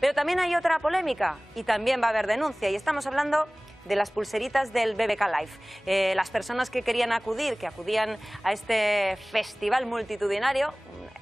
Pero también hay otra polémica y también va a haber denuncia y estamos hablando de las pulseritas del BBK Life. Eh, las personas que querían acudir, que acudían a este festival multitudinario,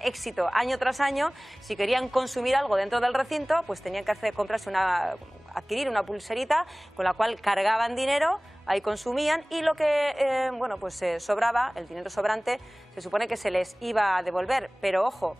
éxito año tras año, si querían consumir algo dentro del recinto, pues tenían que hacer, comprarse una, adquirir una pulserita con la cual cargaban dinero, ahí consumían y lo que eh, bueno, pues, eh, sobraba, el dinero sobrante, se supone que se les iba a devolver. Pero ojo,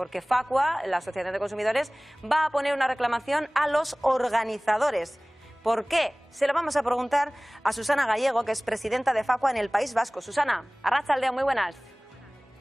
porque Facua, la Asociación de Consumidores, va a poner una reclamación a los organizadores. ¿Por qué? Se lo vamos a preguntar a Susana Gallego, que es presidenta de Facua en el País Vasco. Susana, Arracha Aldea, muy buenas.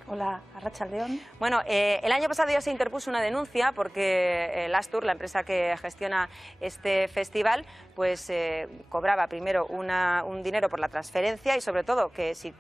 Hola, Arracha León. Bueno, eh, el año pasado ya se interpuso una denuncia porque eh, Lastur, la empresa que gestiona este festival, pues eh, cobraba primero un dinero por la transferencia y sobre todo que si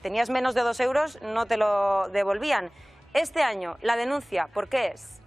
tenías menos de dos euros no te lo devolvían. Este año, la denuncia, ¿por qué es?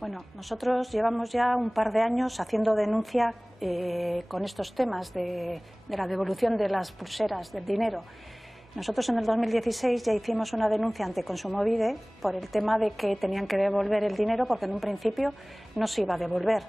Bueno, nosotros llevamos ya un par de años haciendo denuncia con estos temas de, de la devolución de las pulseras, del dinero. Nosotros en el 2016 ya hicimos una denuncia ante Consumovide por el tema de que tenían que devolver el dinero porque en un principio no se iba a devolver.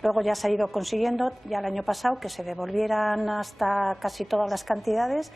Luego ya se ha ido consiguiendo, ya el año pasado, que se devolvieran hasta casi todas las cantidades,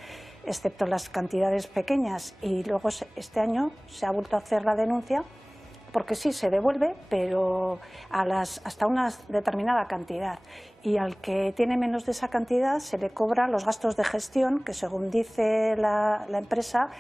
excepto las cantidades pequeñas. Y luego este año se ha vuelto a hacer la denuncia porque sí se devuelve, pero a las, hasta una determinada cantidad. Y al que tiene menos de esa cantidad se le cobra los gastos de gestión, que según dice la, empresa,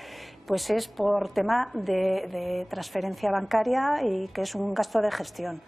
pues es por tema de transferencia bancaria y que es un gasto de gestión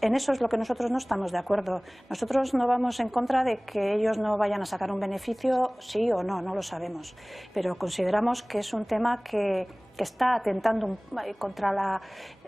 en eso es lo que nosotros no estamos de acuerdo. Nosotros no vamos en contra de que ellos no vayan a sacar un beneficio, sí o no, no lo sabemos. Pero consideramos que es un tema que, está atentando eh, contra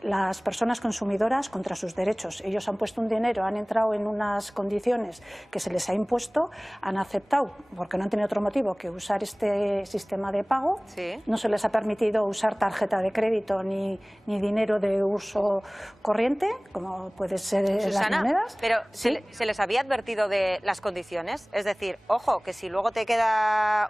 las personas consumidoras, contra sus derechos. Ellos han puesto un dinero, han entrado en unas condiciones que se les ha impuesto, han aceptado, porque no han tenido otro motivo que usar este sistema de pago. No se les ha permitido usar tarjeta de crédito ni, ni dinero de uso corriente, como puede ser las monedas. Pero se, les había advertido de las condiciones, es decir, ojo, que si luego te queda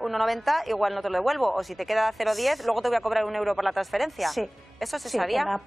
1,90 igual no te lo devuelvo, o si te queda 0,10 luego te voy a cobrar un euro por la transferencia. Sí. ¿Eso se sabía?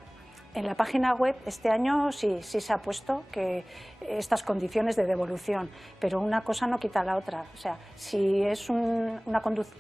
En la, página web este año sí, sí se ha puesto que estas condiciones de devolución, pero una cosa no quita la otra. O sea, si es una,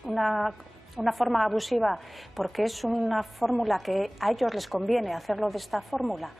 una una forma abusiva porque es una fórmula que a ellos les conviene hacerlo de esta fórmula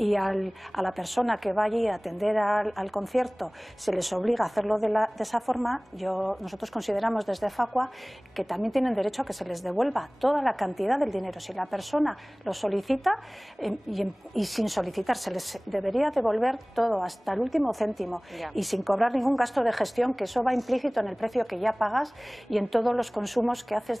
y a la persona que va allí a atender al, concierto se les obliga a hacerlo de, esa forma, yo, nosotros consideramos desde Facua que también tienen derecho a que se les devuelva toda la cantidad del dinero. Si la persona lo solicita em, em, y, sin solicitar, se les debería devolver todo, hasta el último céntimo, y sin cobrar ningún gasto de gestión, que eso va implícito en el precio que ya pagas y en todos los consumos que haces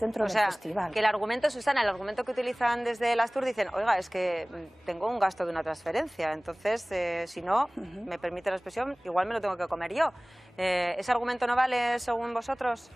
dentro del festival. Que el argumento, Susana, el argumento que utilizan desde las Tour dicen, oiga, es que mm, tengo un gasto de una transferencia entonces, eh, si no, me permite la expresión, igual me lo tengo que comer yo. Eh, ¿Ese argumento no vale según vosotros?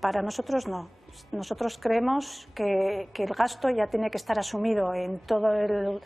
Para nosotros no. Nosotros creemos que, el gasto ya tiene que estar asumido en todo el,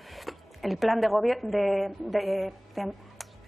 plan de,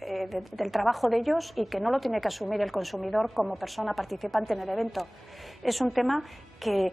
eh, del trabajo de ellos y que no lo tiene que asumir el consumidor como persona participante en el evento. Es un tema que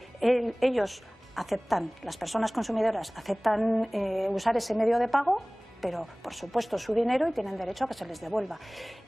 ellos aceptan, las personas consumidoras aceptan usar ese medio de pago pero por supuesto su dinero y tienen derecho a que se les devuelva.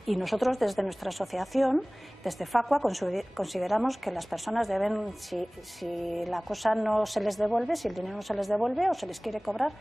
Y nosotros desde nuestra asociación, desde Facua, consideramos que las personas deben, si, si la cosa no se les devuelve, si el dinero no se les devuelve o se les quiere cobrar,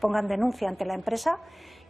pongan denuncia ante la empresa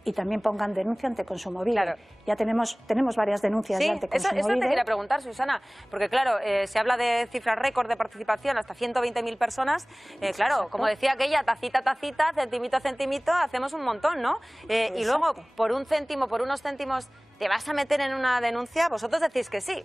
y también pongan denuncia ante Consumobile. Claro. Ya tenemos, tenemos varias denuncias ante Consumobile. Eso, eso te quería preguntar, Susana, porque claro, eh, se habla de cifras récord de participación, hasta 120.000 personas. Eh, claro, como decía aquella, tacita, tacita, centimito, centimito, hacemos un montón, ¿no? Eh, y luego, por un céntimo, por unos céntimos, ¿te vas a meter en una denuncia? Vosotros decís que sí.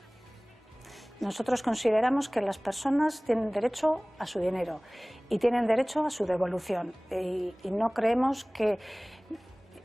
Nosotros consideramos que las personas tienen derecho a su dinero y tienen derecho a su devolución. y no creemos que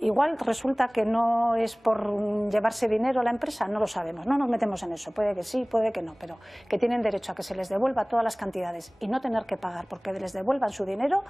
Igual resulta que no es por llevarse dinero a la empresa, no lo sabemos, no nos metemos en eso, puede que sí, puede que no, pero que tienen derecho a que se les devuelva todas las cantidades y no tener que pagar porque les devuelvan su dinero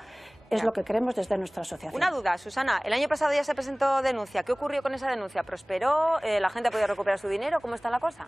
es lo que queremos desde nuestra asociación. Una duda, Susana, el año pasado ya se presentó denuncia, ¿qué ocurrió con esa denuncia? ¿Prosperó? Eh, ¿La gente ha podido recuperar su dinero? ¿Cómo está la cosa?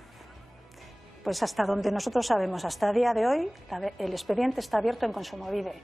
Pues hasta donde nosotros sabemos, hasta el día de hoy, el expediente está abierto en Consumovide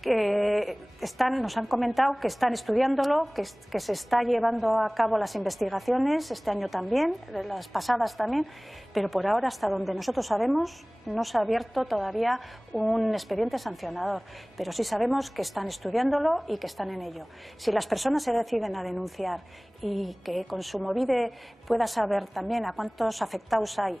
que están, nos han comentado que están estudiándolo, que, que, se está llevando a cabo las investigaciones, este año también, las pasadas también, pero por ahora, hasta donde nosotros sabemos, no se ha abierto todavía un expediente sancionador, pero sí sabemos que están estudiándolo y que están en ello. Si las personas se deciden a denunciar y que con su movide pueda saber también a cuántos afectados hay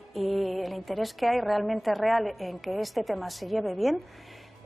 y el interés que hay realmente real en que este tema se lleve bien,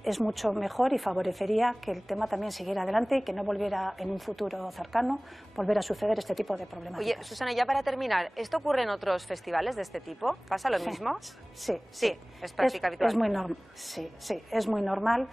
es mucho mejor y favorecería que el tema también siguiera adelante y que no volviera en un futuro cercano volver a suceder este tipo de problemas. Oye, Susana, ya para terminar, ¿esto ocurre en otros festivales de este tipo? ¿Pasa lo mismo? Sí, sí, es práctica habitual. Es muy normal, sí, sí, es muy normal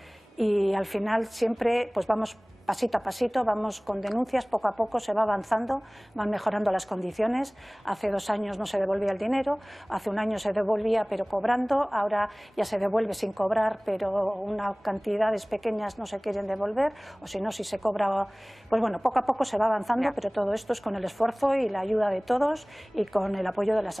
y al final siempre pues vamos pasito a pasito, vamos con denuncias, poco a poco se va avanzando, van mejorando las condiciones. Hace dos años no se devolvía el dinero, hace un año se devolvía pero cobrando, ahora ya se devuelve sin cobrar, pero unas cantidades pequeñas no se quieren devolver, o si no, si se cobra, pues bueno, poco a poco se va avanzando, pero todo esto es con el esfuerzo y la ayuda de todos y con el apoyo de las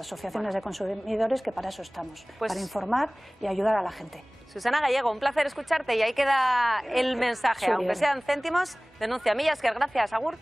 asociaciones de consumidores, que para eso estamos, pues para informar y ayudar a la gente. Susana Gallego, un placer escucharte y ahí queda el mensaje, aunque sean céntimos, denuncia Millas, que gracias, Agur.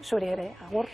Suriere, Agur.